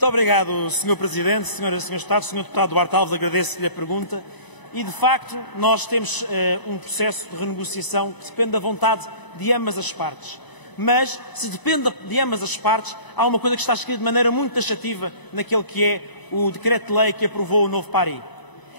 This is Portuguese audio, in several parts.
Muito obrigado, Sr. Presidente, Sra. e Sr. Deputado. Sr. Deputado Duarte Alves, agradeço-lhe a pergunta. E, de facto, nós temos uh, um processo de renegociação que depende da vontade de ambas as partes. Mas, se depende de ambas as partes, há uma coisa que está escrita de maneira muito taxativa naquele que é o decreto-lei que aprovou o novo Paris.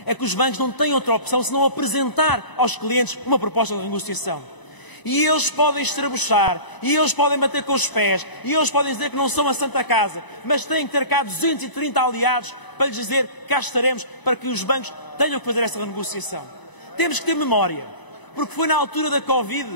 É que os bancos não têm outra opção senão apresentar aos clientes uma proposta de negociação. E eles podem estrabuchar, e eles podem bater com os pés, e eles podem dizer que não são a Santa Casa, mas têm que ter cá 230 aliados para lhes dizer cá estaremos para que os bancos tenham que fazer essa renegociação. Temos que ter memória, porque foi na altura da Covid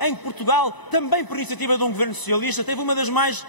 em que Portugal, também por iniciativa de um governo socialista, teve uma das mais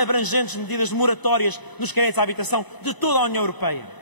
abrangentes medidas moratórias dos créditos à habitação de toda a União Europeia.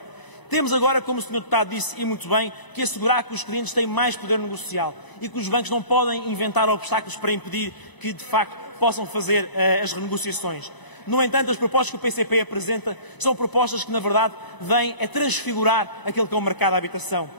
Temos agora, como o Sr. Deputado disse, e muito bem, que assegurar que os clientes têm mais poder negocial e que os bancos não podem inventar obstáculos para impedir que, de facto, possam fazer uh, as renegociações. No entanto, as propostas que o PCP apresenta são propostas que, na verdade, vêm a transfigurar aquilo que é o mercado da habitação.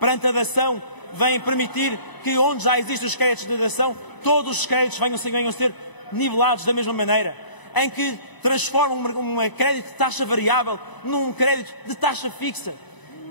Perante a dação, vêm permitir que, onde já existem os créditos de dação, todos os créditos venham, venham a ser nivelados da mesma maneira em que transforma um crédito de taxa variável num crédito de taxa fixa.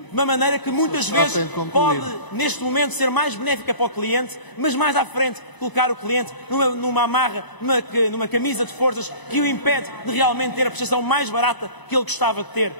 De uma maneira que muitas vezes pode, neste momento, ser mais benéfica para o cliente, mas mais à frente colocar o cliente numa, numa amarra, numa, numa camisa de forças que o impede de realmente ter a prestação mais barata que ele gostava de ter.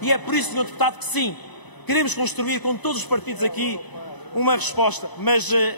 E é por isso, Sr. Deputado, que sim, queremos construir com todos os partidos aqui uma resposta, mas uh,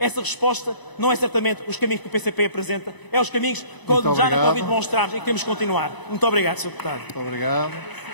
essa resposta não é certamente os caminhos que o PCP apresenta, é os caminhos que já na Covid demonstramos e que temos que continuar. Muito obrigado, Sr. Deputado. Muito obrigado.